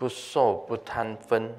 不受不贪分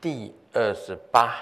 第二十八，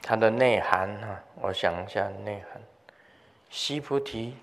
它的内涵啊，我想一下内涵。须菩提，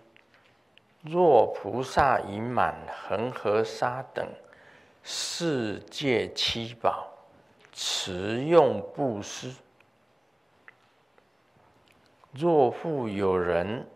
若菩萨已满恒河沙等世界七宝，持用布施；若复有人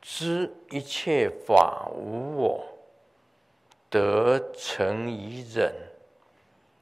知一切法无我。得成于忍，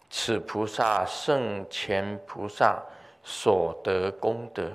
此菩萨胜前菩萨所得功德，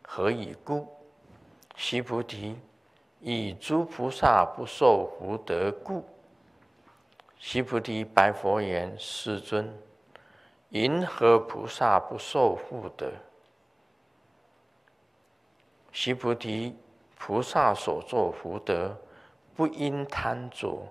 何以故？须菩提，以诸菩萨不受福德故。须菩提白佛言：世尊，云何菩萨不受福德？须菩提，菩萨所作福德，不因贪着。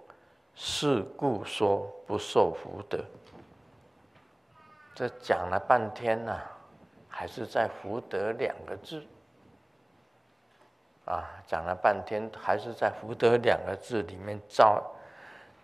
是故说不受福德。这讲了半天呢、还是在福德两个字。啊，讲了半天，还是在福德两个字里面造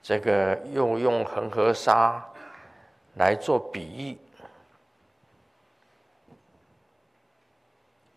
这个，又用恒河沙来做比喻。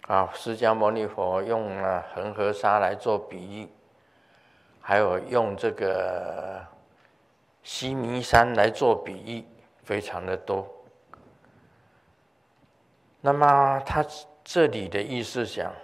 啊，释迦牟尼佛用了恒河沙来做比喻。还有用这个须弥山来做比喻，非常的多。那么他这里的意思讲，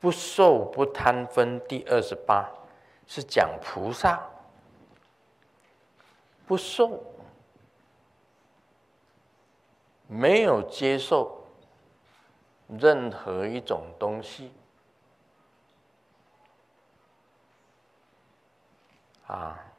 不受不贪分第二十八是讲菩萨不受，没有接受任何一种东西。啊，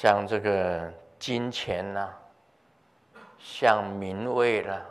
像这个金钱呐、像名位啦，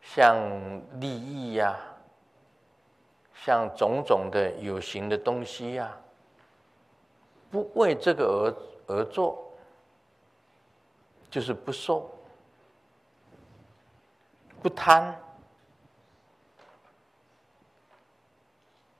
像利益呀、像种种的有形的东西呀、不为这个而而做，就是不受，不贪。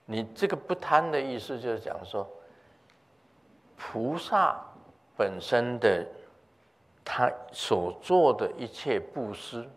你这个不贪的意思，就是讲说，菩萨本身的他所做的一切布施，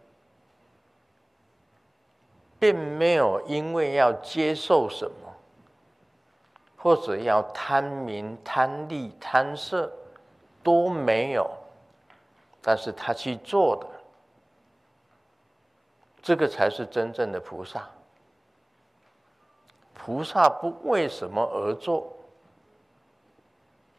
并没有因为要接受什么，或者要贪名、贪利、贪色，都没有，但是他去做的，这个才是真正的菩萨。菩萨不为什么而做？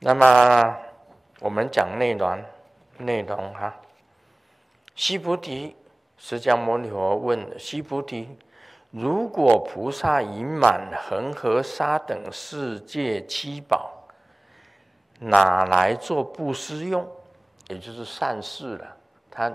那么我们讲内容，内容哈。须菩提，释迦牟尼佛问须菩提：如果菩萨已满恒河沙等世界七宝，哪来做布施用？也就是善事了。他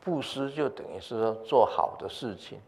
布施就等于是说做好的事情。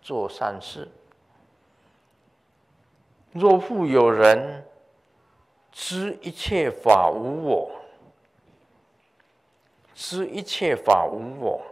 做善事。若复有人知一切法无我，知一切法无我，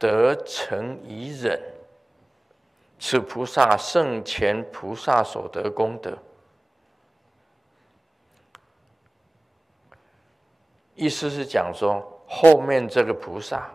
得成于忍，此菩萨胜前菩萨所得功德。意思是讲说，后面这个菩萨。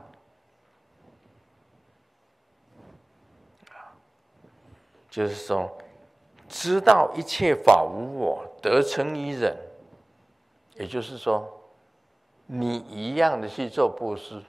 就是说，知道一切法无我，得成于忍。也就是说，你一样的去做布施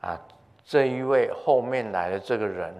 啊。这一位后面来的这个人，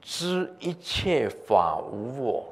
知一切法无我，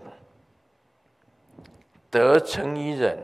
得成于忍，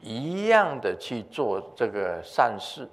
一样的去做这个善事，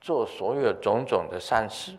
做所有种种的善事。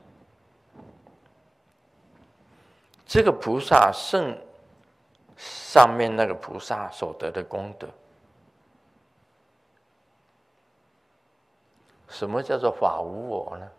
这个菩萨胜上面那个菩萨所得的功德。什么叫做法无我呢？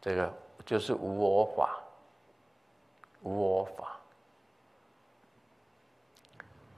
这个就是无我法，无我法。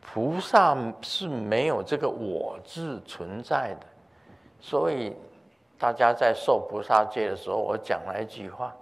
菩萨是没有这个我字存在的，所以大家在受菩萨戒的时候，我讲了一句话。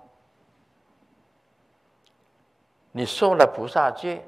你受了菩萨戒，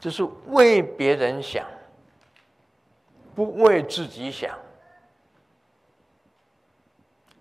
就是为别人想，不为自己想。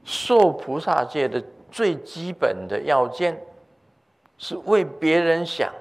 受菩萨戒的最基本的要件，是为别人想，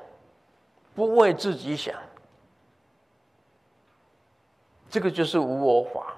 不为自己想。这个就是无我法。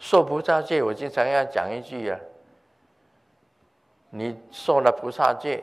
受菩萨戒，我经常要讲一句啊：你受了菩萨戒，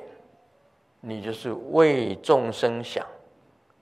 你就是为众生想，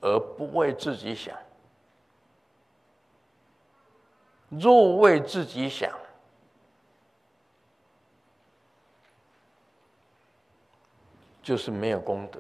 而不为自己想。若为自己想，就是没有功德。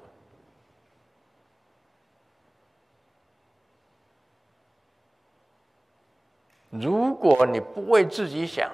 如果你不为自己想，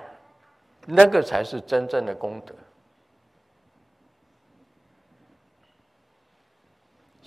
那个才是真正的功德。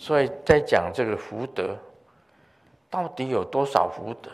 所以在讲这个福德，到底有多少福德？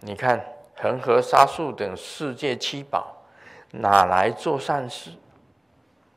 你看恒河沙数等世界七宝，哪来做善事？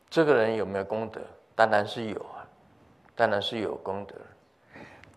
这个人有没有功德？当然是有啊，当然是有功德。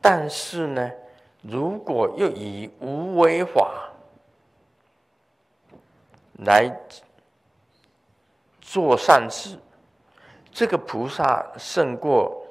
但是呢，如果又以无为法来做善事，这个菩萨胜过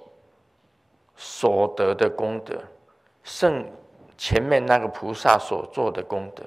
所得的功德，胜前面那个菩萨所做的功德。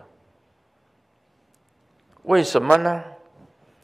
为什么呢？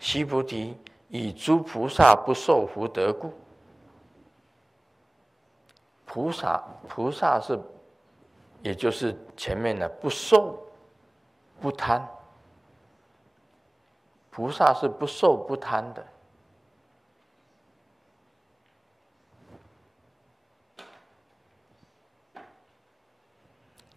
须菩提，以诸菩萨不受福德故。菩萨，菩萨是。也就是前面的不受、不贪，菩萨是不受不贪的。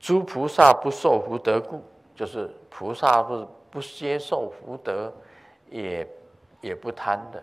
诸菩萨不受福德故，就是菩萨不不接受福德，也也不贪的，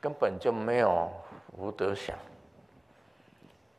根本就没有福德想。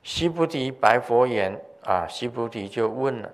须菩提白佛言。啊，须菩提就问了：“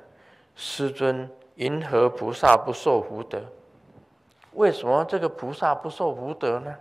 师尊，云何菩萨不受福德？为什么这个菩萨不受福德呢？”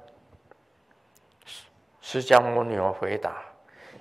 释迦牟尼回答：“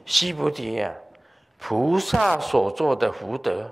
须菩提呀，菩萨所做的福德，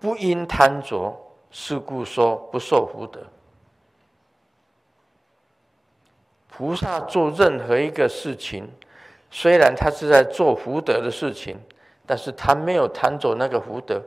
不因贪着，是故说不受福德。菩萨做任何一个事情，虽然他是在做福德的事情。”但是他没有贪着那个福德，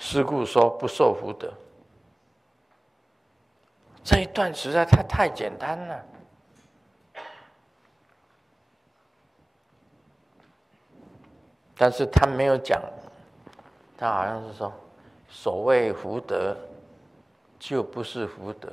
是故说不受福德。这一段实在太太简单了，但是他没有讲，他好像是说，所谓福德，就不是福德，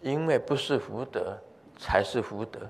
因为不是福德，才是福德。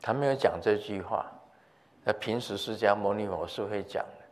他没有讲这句话，那平时释迦牟尼佛是会讲的，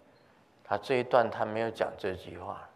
他这一段他没有讲这句话。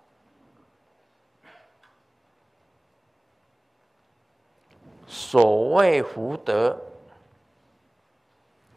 所谓福德，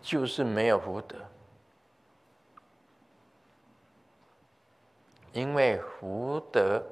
就是没有福德，因为福德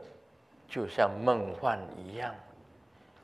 就像梦幻一样，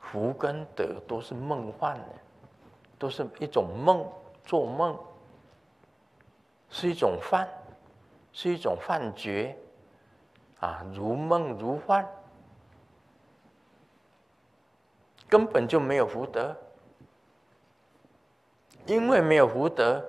福跟德都是梦幻的。都是一种梦，做梦是一种幻，是一种幻觉，啊，如梦如幻，根本就没有福德，因为没有福德，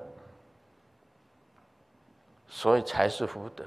所以才是福德。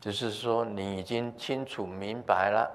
只是说你已经清楚明白了。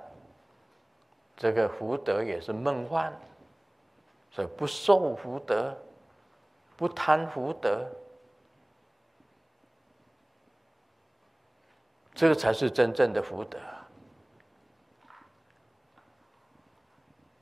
这个福德也是梦幻，所以不受福德，不贪福德，这个才是真正的福德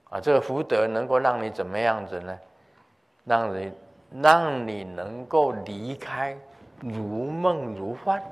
啊！这个福德能够让你怎么样子呢？让你让你能够离开如梦如幻，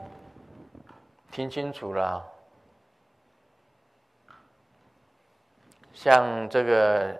听清楚了。像这个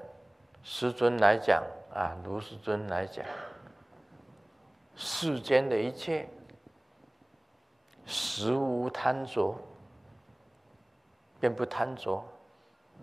师尊来讲啊，卢师尊来讲，世间的一切实无贪着，便不贪着。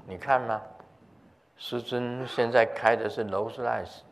你看吗？师尊现在开的是劳斯莱斯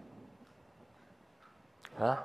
啊，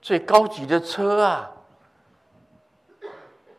最高级的车啊！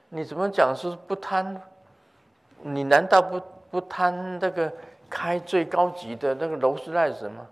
你怎么讲是不贪？你难道不不贪那个开最高级的那个劳斯莱斯吗？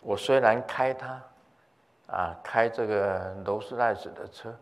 我虽然开它，啊，开这个劳斯莱斯的车，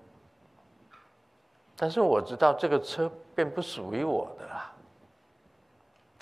但是我知道这个车并不属于我的啊。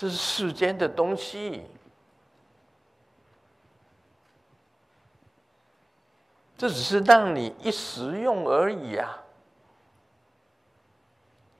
这是世间的东西，这只是让你一时用而已啊！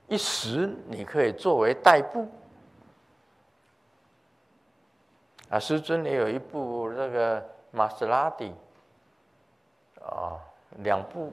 一时你可以作为代步啊。师尊也有一部那个玛莎拉蒂啊，两部，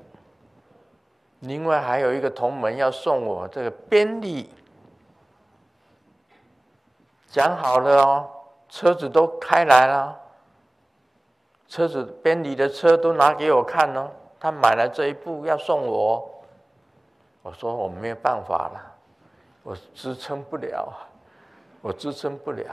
另外还有一个同门要送我这个宾利。讲好了哦，车子都开来了，车子宾利的车都拿给我看哦。他买了这一部要送我，我说我没有办法了，我支撑不了，我支撑不了。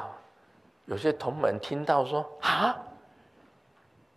有些同门听到说啊，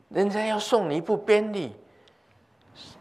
人家要送你一部宾利，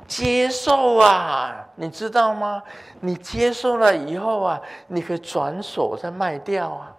接受啊，你知道吗？你接受了以后啊，你可以转手再卖掉啊。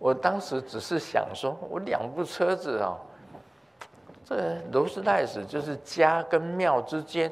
我当时只是想说，我两部车子哦，这罗斯莱斯就是家跟庙之间，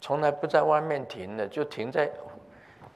从来不在外面停的，就停在，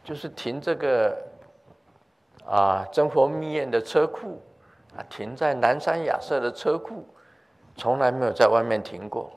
就是停这个啊真佛密院的车库啊，停在南山雅舍的车库，从来没有在外面停过。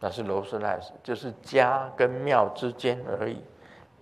那是罗斯莱斯，就是家跟庙之间而已，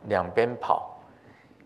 两边跑。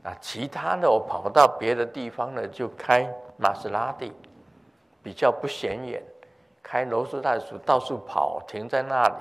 啊，其他的我跑到别的地方呢，就开玛莎拉蒂，比较不显眼。开罗斯莱斯到处跑，停在那里，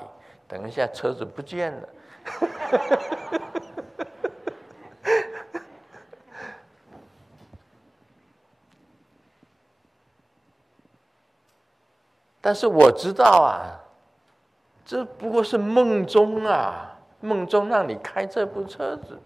等一下车子不见了。但是我知道啊，这不过是梦中啊，梦中让你开这部车子。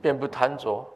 便不贪着，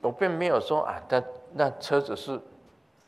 我并没有说啊，那那车子是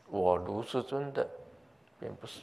我卢世尊的，并不是。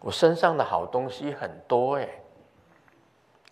我身上的好东西很多哎，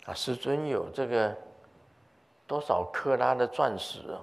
啊，师尊有这个多少克拉的钻石哦？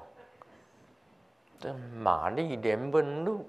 这玛丽莲梦露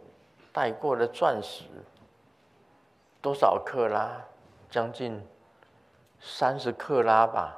戴过的钻石，多少克拉？将近。三十克拉吧，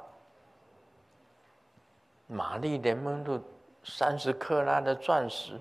玛丽莲梦露三十克拉的钻石，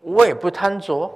我也不贪着，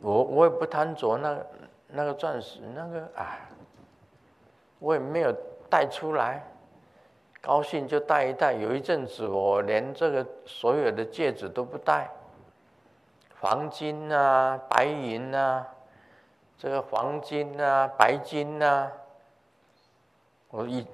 我我也不贪着那那个钻石，那个哎，我也没有带出来，高兴就戴一戴。有一阵子，我连这个所有的戒指都不戴。黄金啊，白银啊，这个黄金啊，白金啊，我一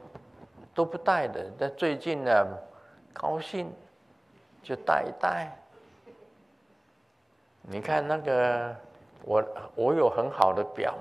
都不戴的。但最近呢，高兴就戴一戴。你看那个，我我有很好的表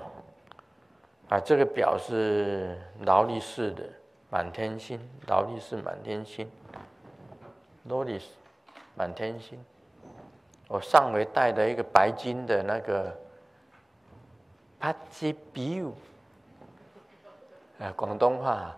啊，这个表是劳力士的满天星，劳力士满天星，劳力士满天星。我上回戴的一个白金的那个八节表，啊，广东话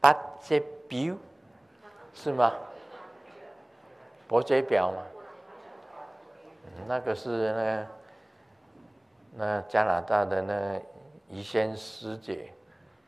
八节表是吗？伯爵表嘛，那个是那那加拿大的那仪仙师姐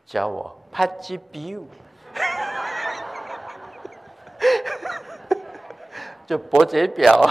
教我八节表，就伯爵表。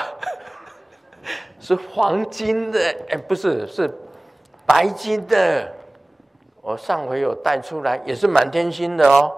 是黄金的，哎，不是，是白金的。我上回有带出来，也是满天星的哦。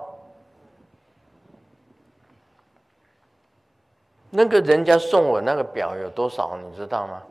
那个人家送我那个表有多少，你知道吗？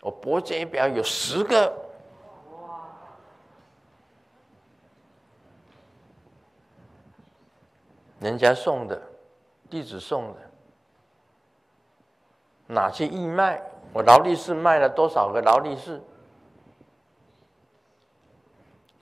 我伯爵表有十个。人家送的，弟子送的，哪去义卖？我劳力士卖了多少个劳力士？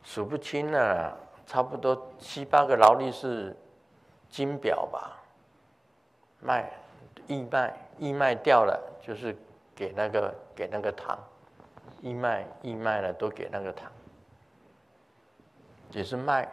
数不清了，差不多七八个劳力士金表吧，卖义卖，义卖掉了就是给那个给那个糖，义卖义卖了都给那个糖，也是卖，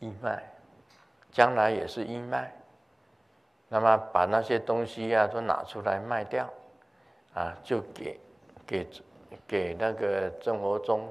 义卖。将来也是义卖，那么把那些东西、啊、都拿出来卖掉，啊，就给给给那个郑国忠，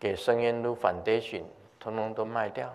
给圣愿路 Foundation，通通都卖掉，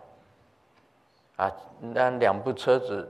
啊，那两部车子，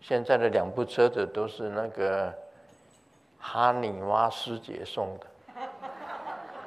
现在的两部车子都是那个哈尼娃师姐送的，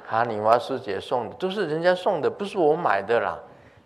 哈尼娃师姐送的，都是人家送的，不是我买的啦，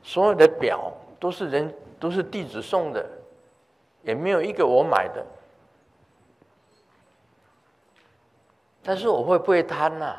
所有的表都是人。都是弟子送的，也没有一个我买的。但是我会不会贪呐？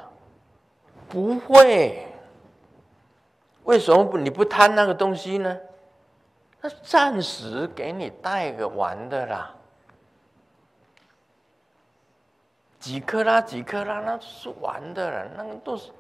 不会。为什么不你不贪那个东西呢？那暂时给你带个玩的啦，几克拉几克拉，那是玩的了，那个都是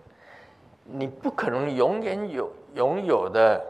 你不可能永远有拥有的。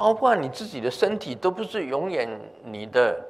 包括你自己的身体都不是永远你的，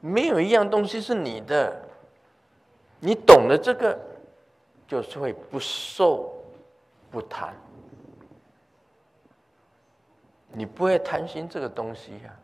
没有一样东西是你的。你懂了这个，就是会不受不贪。你不会贪心这个东西呀，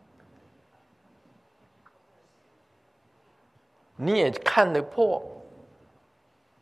你也看得破，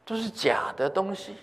都是假的东西。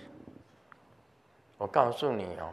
我告诉你哦，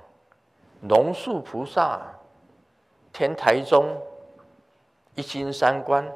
龙树菩萨。天台宗一心三观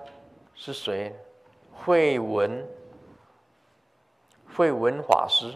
是谁？慧文，慧文法师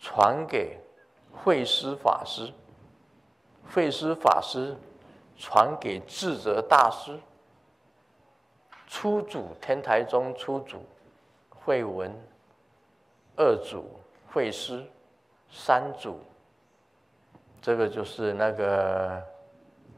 传给慧思法师，慧思法师传给智者大师。初祖天台宗初祖慧文，二祖慧思，三祖这个就是那个。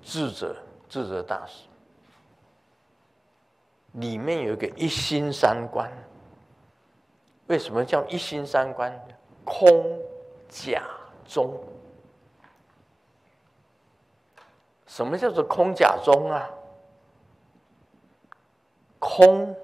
智者，智者大师，里面有一个一心三观。为什么叫一心三观？空、假、中。什么叫做空、假、中啊？空，《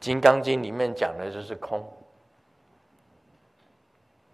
金刚经》里面讲的就是空，《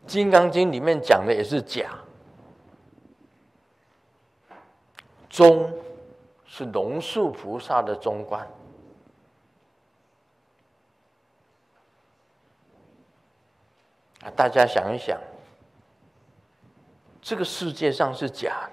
金刚经》里面讲的也是假。中是龙树菩萨的中观啊！大家想一想，这个世界上是假，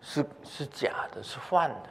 是是假的，是幻的。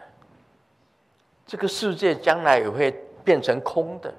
这个世界将来也会变成空的。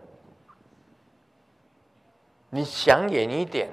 你想远一点，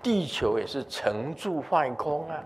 地球也是成住坏空啊。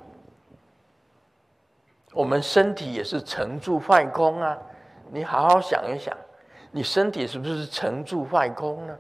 我们身体也是成住坏空啊！你好好想一想，你身体是不是成住坏空呢？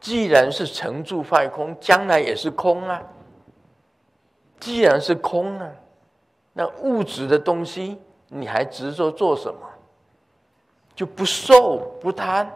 既然是成住坏空，将来也是空啊。既然是空呢，那物质的东西你还执着做什么？就不受不贪。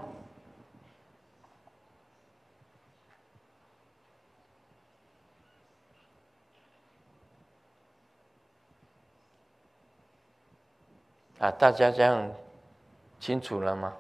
啊，大家这样清楚了吗？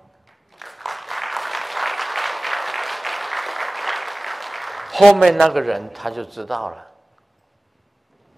后面那个人他就知道了，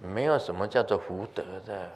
没有什么叫做福德的，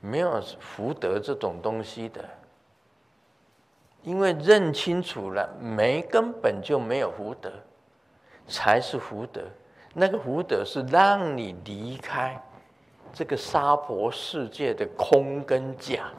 没有福德这种东西的，因为认清楚了，没根本就没有福德，才是福德。那个福德是让你离开。这个沙婆世界的空跟假，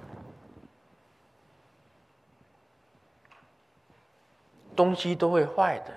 东西都会坏的。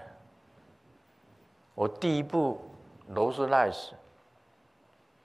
我第一部劳斯莱斯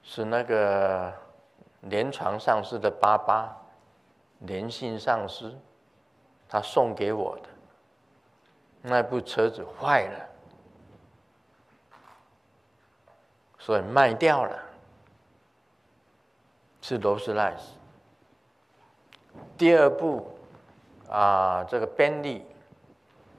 是那个联床上市的爸爸联信上师，他送给我的。那部车子坏了，所以卖掉了，是劳斯莱斯。第二部啊，这个宾利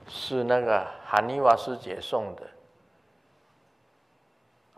是那个韩尼瓦斯姐送的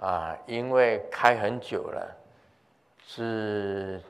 啊，因为开很久了，是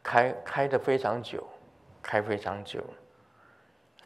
开开的非常久，开非常久，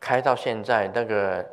开到现在那个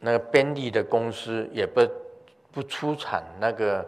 那个宾利的公司也不不出产那个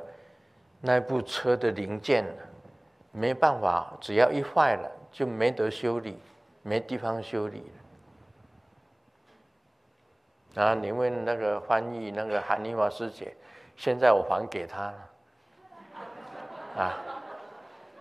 那部车的零件。没办法，只要一坏了就没得修理，没地方修理了。啊，你问那个翻译那个韩尼瓦师姐，现在我还给他了。啊，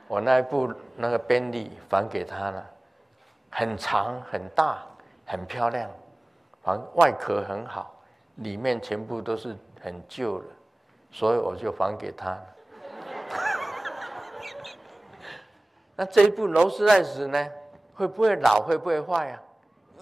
我那部那个宾利还给他了，很长很大很漂亮，还外壳很好，里面全部都是很旧的，所以我就还给他了。那这一部劳斯莱斯呢？会不会老？会不会坏啊？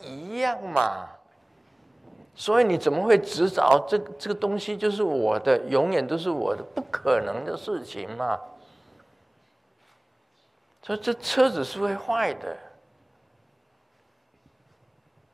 一样嘛。所以你怎么会执着这这个东西就是我的，永远都是我的？不可能的事情嘛。所以这车子是会坏的。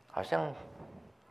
好像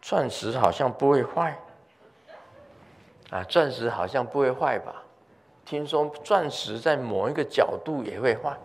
钻石好像不会坏啊，钻石好像不会坏吧？听说钻石在某一个角度也会坏。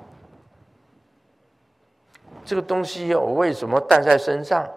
这个东西我为什么带在身上？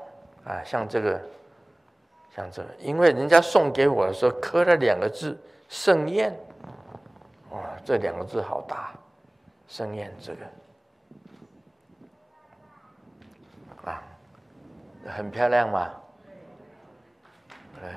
啊，像这个，像这个，因为人家送给我的时候刻了两个字“盛宴”，哇，这两个字好大，“盛宴”这个，啊，很漂亮嘛。哎，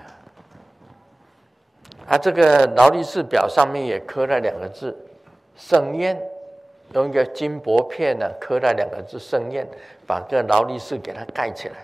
啊，这个劳力士表上面也刻了两个字“盛宴”。用一个金箔片呢，刻了两个字“盛宴”，把个劳力士给它盖起来，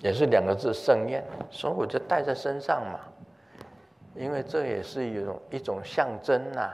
也是两个字“盛宴”，所以我就带在身上嘛，因为这也是一种一种象征呐。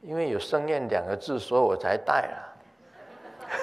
因为有“盛宴”两个字，所以我才带了。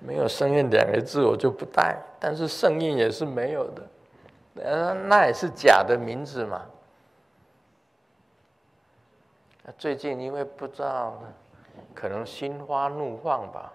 没有“盛宴”两个字，我就不带。但是“盛宴”也是没有的，那也是假的名字嘛。最近因为不知道，可能心花怒放吧，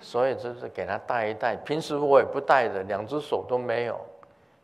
所以就是给他戴一戴。平时我也不戴的，两只手都没有，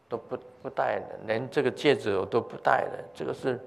都不不戴的，连这个戒指我都不戴的。这个是，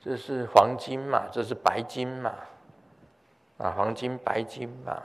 这是黄金嘛，这是白金嘛，啊，黄金白金嘛，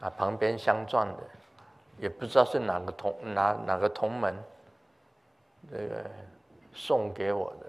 啊，旁边镶钻的，也不知道是哪个同哪哪个同门，这个送给我的，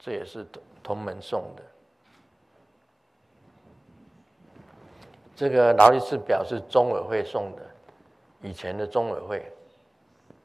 这也是。同门送的，这个劳力士表是中委会送的，以前的中委会，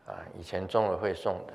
啊，以前中委会送的，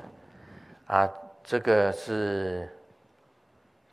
啊，这个是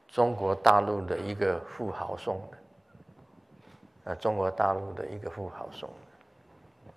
中国大陆的一个富豪送的，啊，中国大陆的一个富豪送的，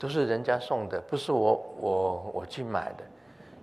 都是人家送的，不是我我我去买的，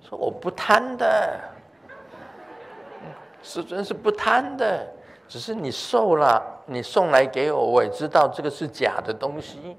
说我不贪的。师尊是不贪的，只是你受了，你送来给我，我也知道这个是假的东西，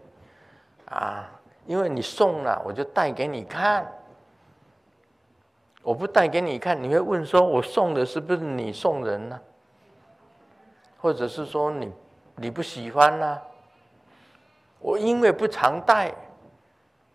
啊，因为你送了，我就带给你看。我不带给你看，你会问说，我送的是不是你送人呢？或者是说你你不喜欢呢？我因为不常戴，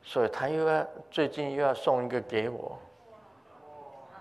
所以他又要最近又要送一个给我。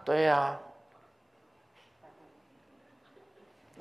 对呀。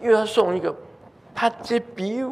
又要送一个帕杰表，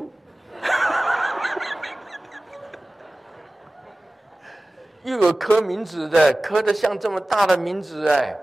又有刻名字的，刻的像这么大的名字哎，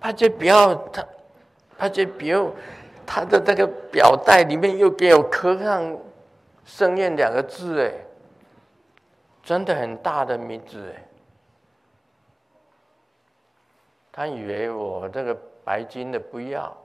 帕杰表，它帕杰表，它的那个表带里面又给我刻上“盛宴”两个字哎，真的很大的名字哎，他以为我这个白金的不要。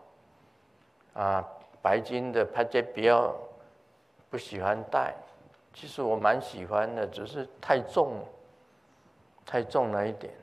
啊，白金的帕杰表不喜欢戴，其实我蛮喜欢的，只是太重，太重了一点。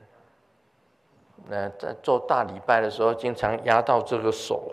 那在做大礼拜的时候，经常压到这个手，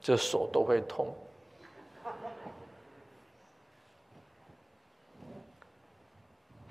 这手都会痛。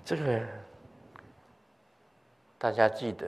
这个大家记得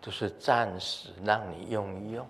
都是暂时让你用一用，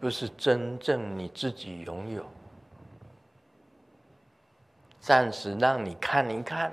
不是真正你自己拥有。暂时让你看一看，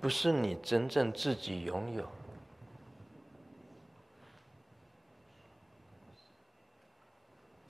不是你真正自己拥有。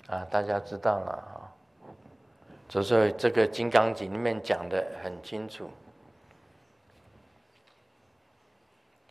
啊，大家知道了啊，就是这个《金刚经》里面讲的很清楚。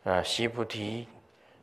啊，悉菩提，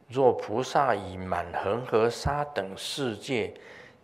若菩萨以满恒河沙等世界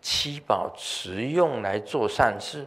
七宝持用来做善事，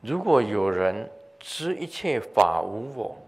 如果有人知一切法无我，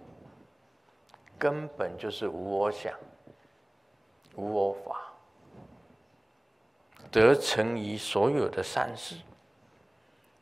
根本就是无我想、无我法。得成于所有的善事，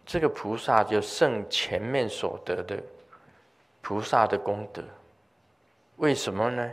这个菩萨就胜前面所得的菩萨的功德。为什么呢？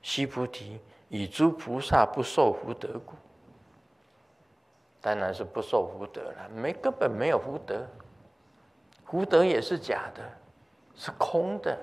须菩提，以诸菩萨不受福德故。当然是不受福德了，没根本没有福德，福德也是假的，是空的，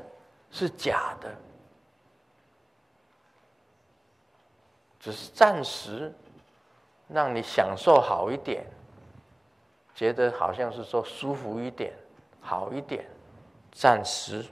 是假的，只是暂时。让你享受好一点，觉得好像是说舒服一点，好一点，暂时。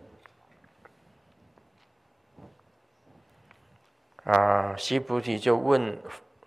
啊，须菩提就问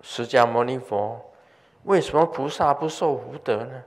释迦牟尼佛：“为什么菩萨不受福德呢？”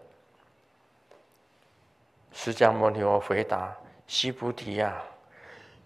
释迦牟尼佛回答：“须菩提呀、啊，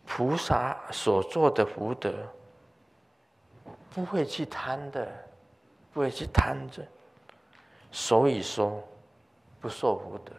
菩萨所做的福德，不会去贪的。”不会去贪着，所以说不受福德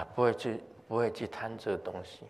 啊，不会去不会去贪这个东西。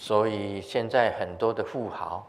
所以现在很多的富豪，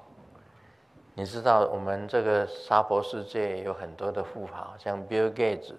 你知道我们这个沙博世界有很多的富豪，像 Bill Gates，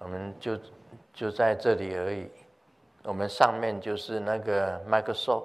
我们就就在这里而已。我们上面就是那个 Microsoft。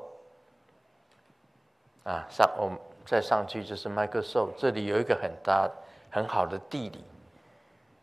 啊，上我们再上去就是 Microsoft，这里有一个很大很好的地理。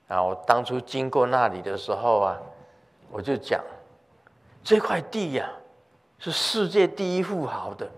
啊，我当初经过那里的时候啊，我就讲，这块地呀，是世界第一富豪的。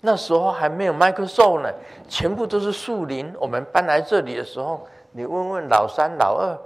那时候还没有 Microsoft 呢，全部都是树林。我们搬来这里的时候，你问问老三老二，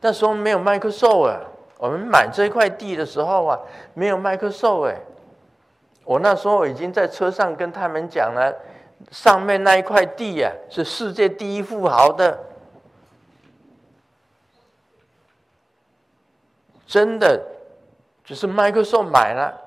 那时候没有 Microsoft 啊。我们买这块地的时候啊，没有 Microsoft 哎。我那时候已经在车上跟他们讲了，上面那一块地呀，是世界第一富豪的，真的，就是 Microsoft 买了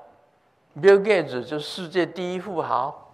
，Bill Gates 就是世界第一富豪，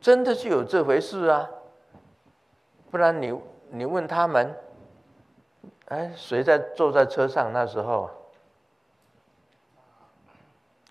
真的就有这回事啊，不然你你问他们，哎，谁在坐在车上那时候？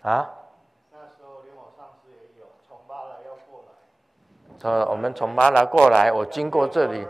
啊？呃，我们从巴拿过来，我经过这里，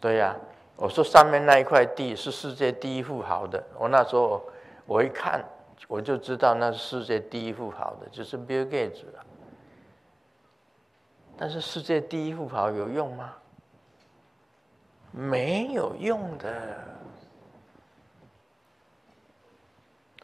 对呀、啊，我说上面那一块地是世界第一富豪的。我那时候我一看，我就知道那是世界第一富豪的，就是 Bill Gates 了。但是世界第一富豪有用吗？没有用的，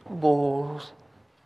无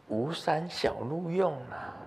无山小路用啊。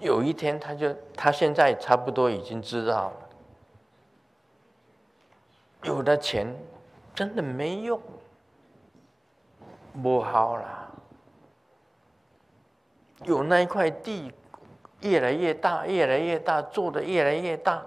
有一天，他就他现在差不多已经知道了，有的钱真的没用，不好了。有那一块地越来越大，越来越大，做的越来越大。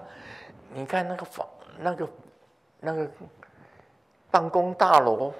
你看那个房，那个那个办公大楼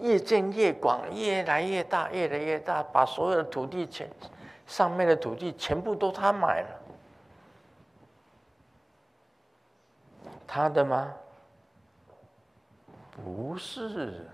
越建越广，越来越大，越来越大，把所有的土地全。上面的土地全部都他买了，他的吗？不是，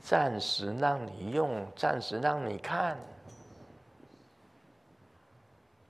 暂时让你用，暂时让你看，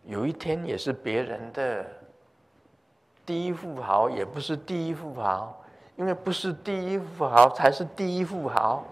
有一天也是别人的。第一富豪也不是第一富豪，因为不是第一富豪才是第一富豪。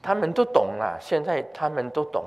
他们都懂了，现在他们都懂，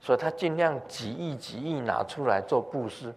所以他尽量几亿几亿拿出来做布施。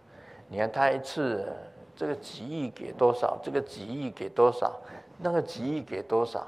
你看他一次这个几亿给多少？这个几亿给多少？那个几亿给多少？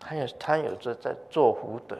他有他有在在做福德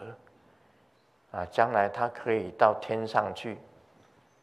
啊，将来他可以到天上去，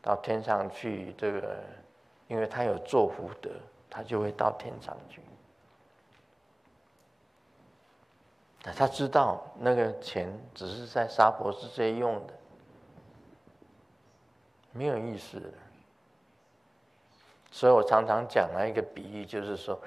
到天上去这个，因为他有做福德，他就会到天上去。他知道那个钱只是在沙婆世界用的，没有意思的。所以我常常讲了一个比喻，就是说，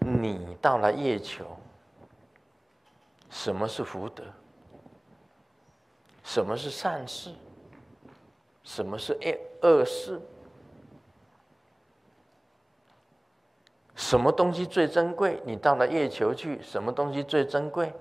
你到了月球，什么是福德？什么是善事？什么是恶恶事？什么东西最珍贵？你到了月球去，什么东西最珍贵？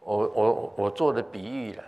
我我我做的比喻了，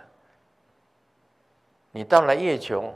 你到了月球，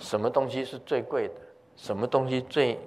什么东西是最贵的？什么东西最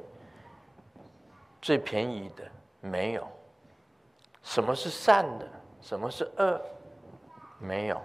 最便宜的？没有。什么是善的？什么是恶？没有。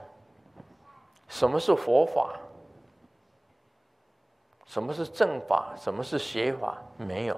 什么是佛法？什么是正法？什么是邪法？没有。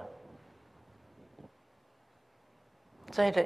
在的。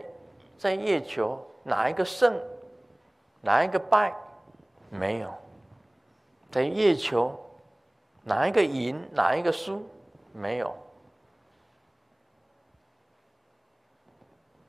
在月球，哪一个胜，哪一个败？没有。在月球，哪一个赢，哪一个输？没有。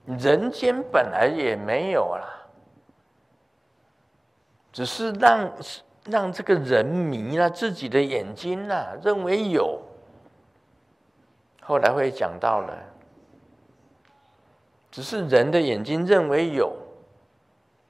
人间本来也没有啦，只是让让这个人迷了自己的眼睛呐，认为有。后来会讲到了。只是人的眼睛认为有，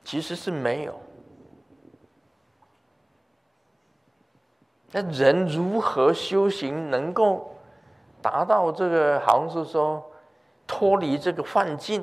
其实是没有。那人如何修行能够达到这个？好像是说脱离这个幻境，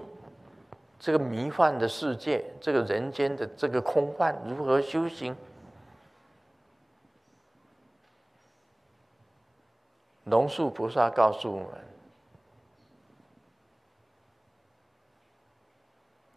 这个迷幻的世界，这个人间的这个空幻，如何修行？龙树菩萨告诉我们。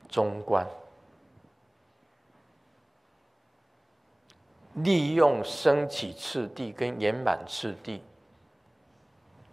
中观，利用升起次第跟圆满次第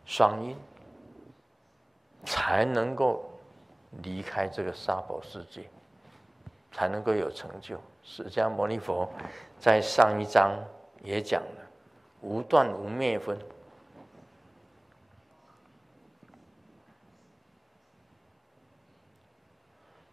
双因，才能够离开这个沙婆世界，才能够有成就。释迦牟尼佛在上一章也讲了，无断无灭分。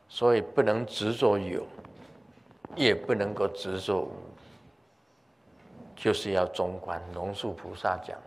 所以不能执着有，也不能够执着无，就是要中观。龙树菩萨讲，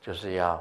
就是要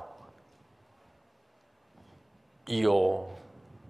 有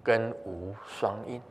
跟无双印，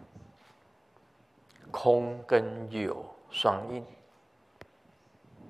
空跟有双印，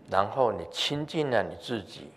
然后你亲近了你自己，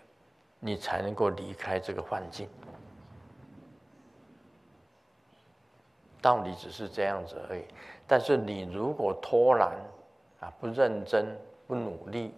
你才能够离开这个幻境。道理只是这样子而已，但是你如果拖懒啊，不认真、不努力，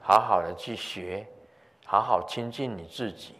好好的去学，好好亲近你自己，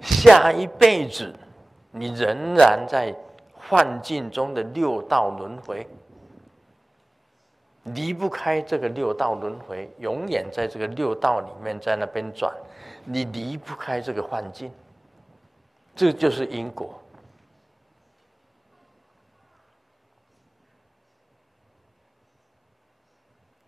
下一辈子你仍然在幻境中的六道轮回，离不开这个六道轮回，永远在这个六道里面在那边转，你离不开这个幻境，这就是因果。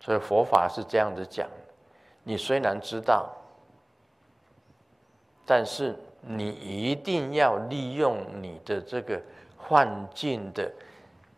所以佛法是这样子讲：你虽然知道，但是你一定要利用你的这个幻境的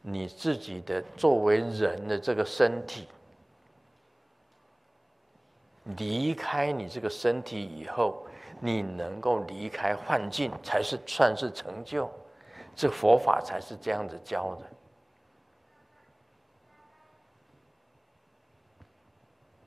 你自己的作为人的这个身体，离开你这个身体以后，你能够离开幻境，才是算是成就。这佛法才是这样子教的。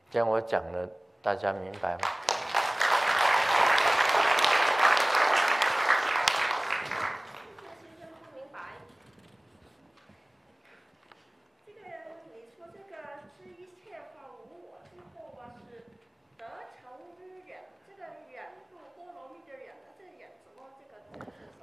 这样我讲了，大家明白吗？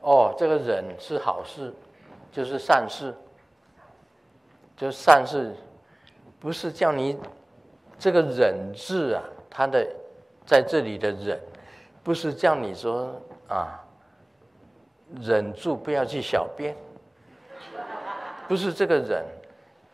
哦，这个忍是好事，就是善事，就是善事。不是叫你这个忍字啊，它的在这里的忍，不是叫你说啊，忍住不要去小便，不是这个忍，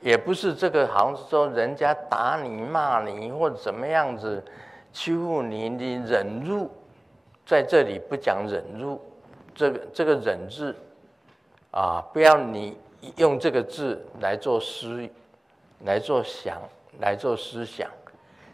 也不是这个好像是说人家打你骂你或者怎么样子欺负你，你忍住，在这里不讲忍住，这个这个忍字啊，不要你用这个字来做思。来做想，来做思想，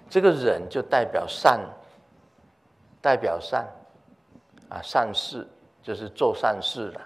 这个忍就代表善，代表善，啊，善事就是做善事了，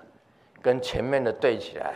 跟前面的对起来，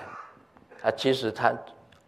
啊，其实他，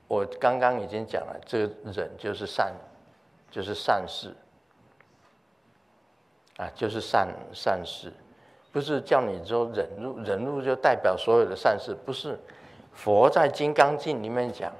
我刚刚已经讲了，这个忍就是善，就是善事，啊，就是善善事，不是叫你说忍辱，忍辱就代表所有的善事，不是，佛在《金刚经》里面讲。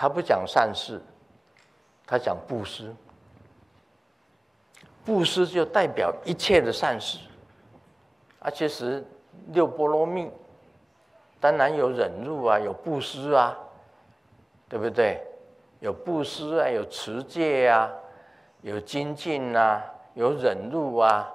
他不讲善事，他讲布施。布施就代表一切的善事，啊，其实六波罗蜜，当然有忍辱啊，有布施啊，对不对？有布施啊，有持戒啊，有精进啊，有忍辱啊，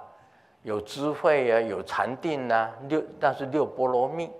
有智慧啊，有禅定啊，六，但是六波罗蜜，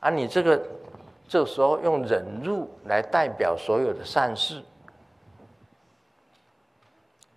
啊，你这个。这时候用忍辱来代表所有的善事，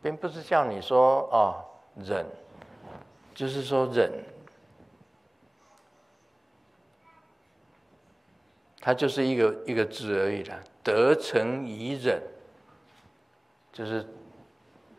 并不是叫你说哦忍，就是说忍，它就是一个一个字而已啦。得成于忍，就是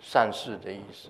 善事的意思。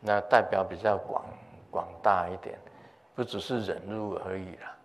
那代表比较广广大一点，不只是忍辱而已啦。